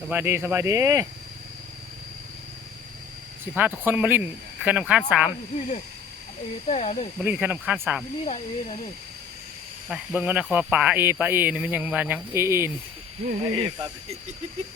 สบายดีสบายดี สิพาทุกคนมาลินเขื่อนน้ำค้านสามนี่เลยเอแต่เลยมาลินเขื่อนน้ำค้านสามนี่ละเอนะนี่ไปเบิ่งกันนะคอป่าเอป่าเอนี่มันยังมายังเอเอนี่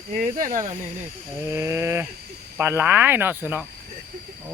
เอแต่ละนี่นี่เออป่าหลายเนาะสุเนาะโอ้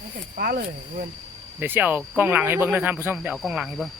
มันเป็นปลาเลยเงินเดี๋ยวสิเอากล้องหลังให้เบิ่งนะท่านผู้ชมเดี๋ยวเอากล้องหลังให้เบิ่ง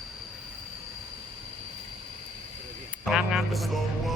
งามงามดูมัน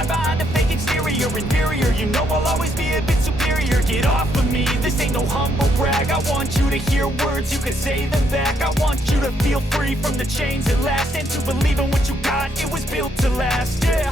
words, you can say them back. I want you to feel free from the chains that last and to believe in what you got. It was built to last, yeah.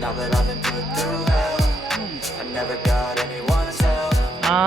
Now that I've been put through hell, I never got anyone's help. อ่า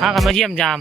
พากันมาเยี่ยมยาม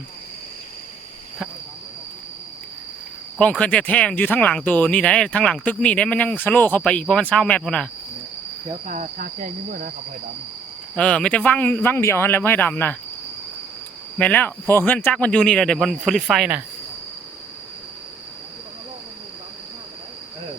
กล้องเคลื่อนแท้ๆมันอยู่ทั้งหลังตัวนี่ได้ทั้งหลังตึกนี่ได้มันยังสโลว์เข้าไปอีกประมาณ20เมตรพุ่นน่ะ เดี๋ยวคาคาแก้นี่เมื่อนะขับไปดเออไม่แต่วังวังเดียวหันแหล้วไม่ให้ดำนะ แม่นแล้ว พอเฮือนจักมันอยู่นี่แล้วเดี๋ยวมันผลิตไฟนะำเออ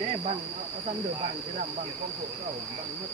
แน่บังเอาซ้ำเดือบังจะดำบังกองถูกเก้าบังมืด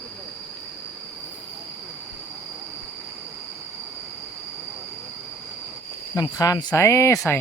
น้ำคานใสใส่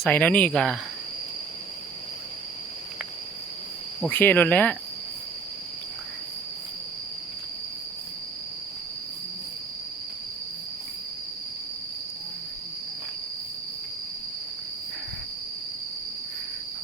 ใส่แล้วนี่ก็โอเคเลยแล้ว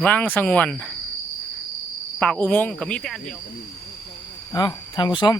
วางสงวน ปากอุโมงค์ก็มีแต่อันเดียวเอาท่านผู้ชม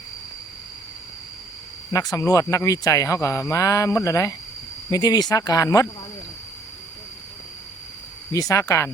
นักสำรวจนักวิจัยเขาก็มาหมดเลยได้มีที่วิชาการหมดวิชาการ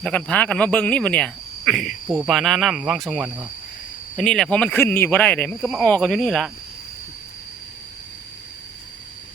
แล้วกันพากันมาเบิ่งนี่บ่เนี่ย ปู่ป่าหน้าน้ำวังสงวนเขาอันนี้แหละพอมันขึ้นนี่บ่ได้เลยมันก็มาออกกันอยู่นี่ละ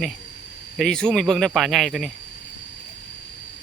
นี่ เดี๋ยวดีซูมไปเบิ่งได้อป่าใหญ่ตัวนี้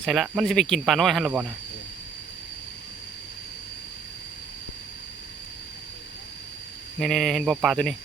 ใส่ละมันจะไปกินป่าน้อยหันหรือบ่นะนี่นี่เห็นบ่อปลาตัวนี้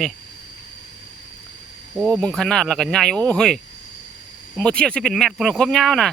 นี่ โอ้เบึงขนาดแล้วก็ใหญ่โอ้เฮ้ยผมบ่เทียบสิเป็นแมตรพุ่นนะครบยาวนะ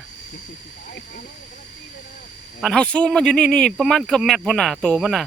อันเฮาซูมมันอยู่นี่นี่ประมาณเกือบแมตรพุ่นน่ะโตมันน่ะ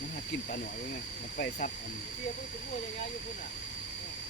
มันหากินปลาหน่อยไว้ไงมันไปซับอันเอ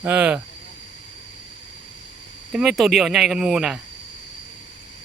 เอแต่ไม่ตัวเดียวใหญ่กันมูน่ะ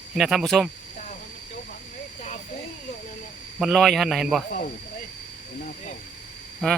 เห็นนะท่านผู้ชมมันลอยอยู่หั่นน่ะเห็นบ่ฮะ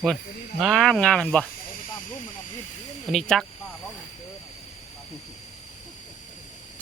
เว้ยงามงามเห็นบ่อันนี้จัก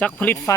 จักผลิตไฟ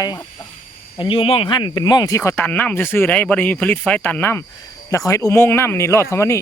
อันอยู่องหั่นเป็นหมองที่เขาตันน้ำซื่อๆได้บ่ได้มีผลิตไฟตันน้ำแล้วเขาเฮ็ดอุโมงค์น้ำนี่รอดเขามานี่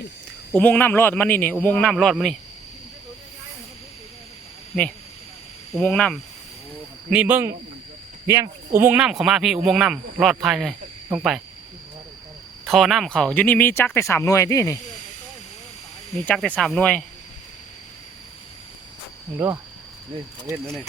อุโมงค์น้ำรอดมานี่นี่อุโมงค์น้ำรอดมานี่ นี่อุโมงค์น้ำนี่เบิ้งเบียงอุโมงค์น้ำเข้ามาพี่อุโมงค์น้ำรอดภายในลงไปท่อน้ำเขาอยู่นี่มีจักรแต่สามหน่วยที่นี่มีจักรแต่สามหน่วยมึงดูนี่เห็นแล้วนี่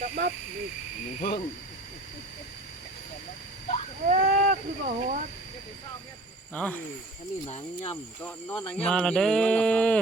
จับมัดมึงเพิ่งเอ๊ะคือบ่หัวเอาถ้ามีหนังย่ำก็นอนหนังมาย่ำแล้วเด้อ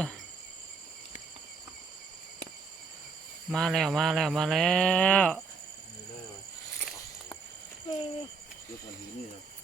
มาแล้วมาแล้วมาแล้ว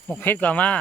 หมกเพชรก็มา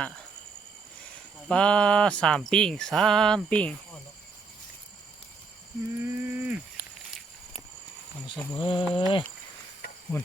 ปลาสามปิ้งสามปิ้งอืมเอาสมเอ้ยพุ่น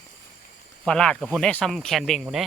ปลาลาดกับพุ่นได้ซ้ำแขนเบ่งพุ่นได้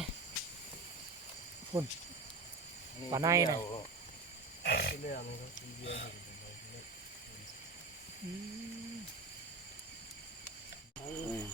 คุณปลาในนะ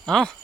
เรื่องนี้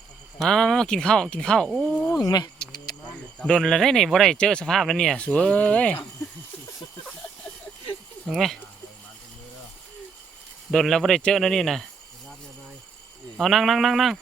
ก็กินเบียร์เอามามามากินข้าวกินข้าวโอ้ยเห็นไหมโดนแล้วได้เนี่ยบ่ได้เจอสภาพแล้วเนี่ยสวยเห็นไหมโดนแล้วบ่ได้เจอแล้วนี่นะเอานั่งนั่งนั่งนั่ง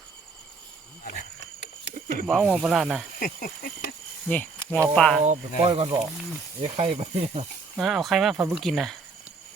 บ้าหัวปลาดนะนี่หัวปลาปล่อยก่อนบอกไอ้ไข่ไปมาเอาใครมาพอบุกินนะ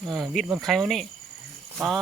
เออวิดบนใครวะนี่ ปลา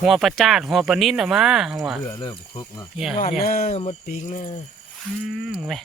หัวปลาจาดหัวปลานิ่นเออกมาหัวเบื่อเริ่มคลุกนะเนี่ยหวานเนี่ยเนอะหมดปีกเนอะอืมแม่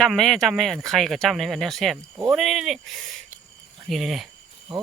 จำแม่จำแม่อันใครกับจำในอันเนี้ยแซ่บโอ้นี่นี่นี่นี่นี่นี่โอ้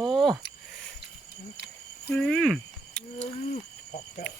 อืมออกแก้ว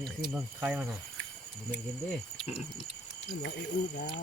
นี่คือมันไข่มันอะมันกินดินี่เหลือไอ้อู้ยาว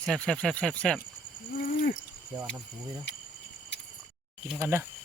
แซ่บแซ่บแซ่บแซ่บแซ่บเจ้าน้ำปูนะกินกันเด้อเ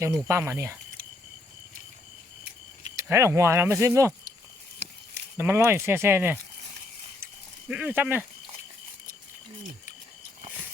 จ้าหนูป้ามาเนี่ยให้หลงหัวเราไม่ซื้อดูน้ำมันร้อยแซ่แซ่เนี่ยอืมจำนะ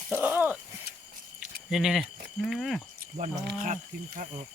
เออนี่นี่นี่อืมวันหลังคัดกินคัดออก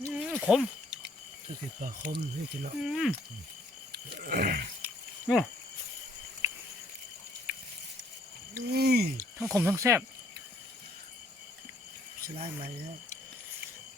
อืมขมจะติดปลาคมให้กินเนาะอืมอืมทั้งขมทั้งแซ่บ สไลด์ใหม่แล้ว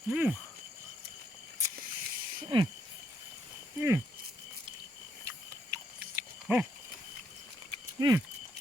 อืมอืมอืมอืมอืม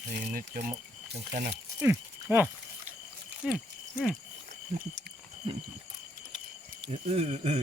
นี่นึกจะมจังกันอะอ๋ออืมอืมอื้ออื้ออื้อ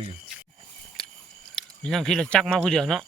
มีนั่งที่เราจักมาผู้เดียวเนาะ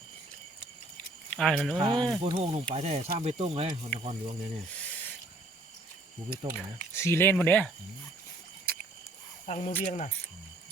อ้ายนั่นเอทางอพูดห้องลงไปแต่สร้างไปต้งเลยคนนครหลวงเนี่ยเนี่ยปูไปต้งนะสีเลนหมดเด้อ ตังมือเวียงน่ะ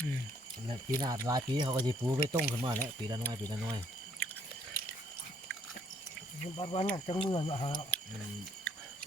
อืมแล้วปีหน้าหลายปีเขาก็จะปูไปต้งขึ้นมาแล้วปีละน้อยปีละน้อยบัดวันน่ะจังเมื่อมาหาอืม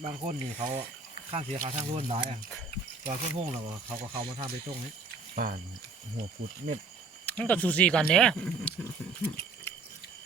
บางคนนี่เขาข้างเสียขาทางร่วนได้อะบางคนห้องเราก็เขาก็เขามาทำไปต้งนี่ป่านหัวปุดเม็ดมันก็สูสีกันเนี่ย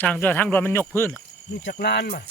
ทางเรือทางด่วนมันยกพื้นมีจักรล้านมา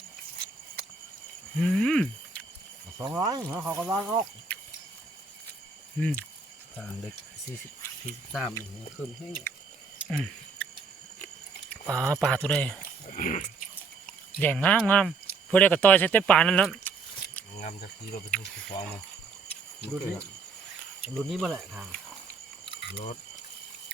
อืมสองร้อยเหรอเขาก็ล้างออกอืม ทางเด็กสี่สิบสี่สิบสามนี่ขึ้นให้ปลาปลาตัวใดแดงงามงามเพื่อได้กระต่อยใส่เต็มป่านั่นแล้วงามจากที่เราไปที่สิบสองมารุ่นนี้รุ่นนี้มาแหละทางรถ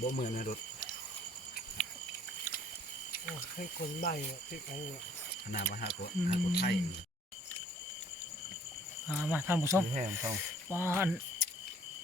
บ่เหมือนนะรถโอ้ให้คนใบอะที่ไอ้เนี่ยขนาดมาหากดหากดไทยอ่ามาท่านผู้ชมแห้งต้อง ว่าอัน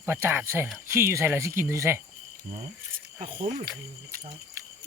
ปลาจาดใส่ล่ะขี้อยู่ใส่อะไรสิกินอยู่ใส่หักคมครับ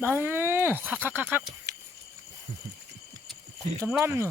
บ้าคักคักคักคักขุนจำล่อมอยู่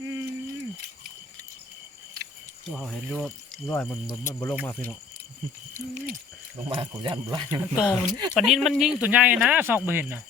อืมเราเห็นด้วยร้อยมันมันมันบ่ลงมาพี่น้องลงมาผมยันบ่ไล่มันโตมันปานนี้มันยิงตัวใหญ่นะซอกบ่เห็นนะ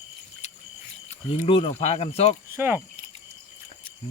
ยิงดูดออกพากันซอกซอกบ่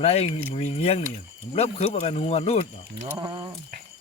ได้มีเงี้ยงนี่เริ่มคือแบบหัวดูดเนาะ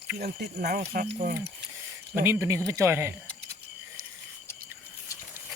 ที่นั่นติดหนังครับก็ปานนี้ตัวนี้คือไปจอยแท้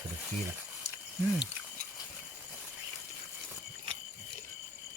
สุดที่ละอืม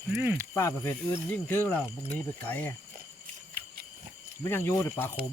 อืมป้าประเภทอื่นยิ่งถึงเราบางนี้ไปไกลมันยังอยู่ในป่าคม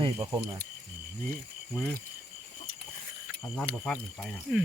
นี่ป่าคมนะนี่มืออันนั้นบ่ฟัดไปนะอืม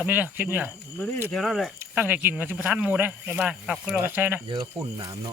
ทำนี่เลยคลิปนี้อะมันนี่เท่านั้นแหละตั้งใจกินกันสิบทันหมูได้บ๊ายบายฝากคุณเราก็ใช้นะ เยอะฝุ่นหนามเนาะ